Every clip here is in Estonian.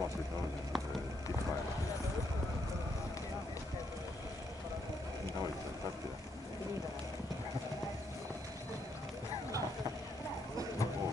vastus on äh, tipp aega. nii tavaliselt saab karpida.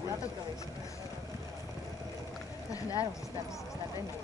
natuke võiks. naerusest täpsusest läheb enne.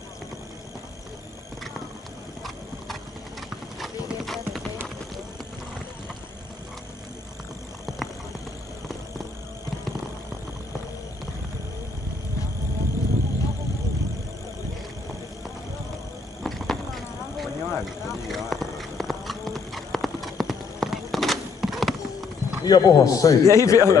E a borraceira? E aí, Verla?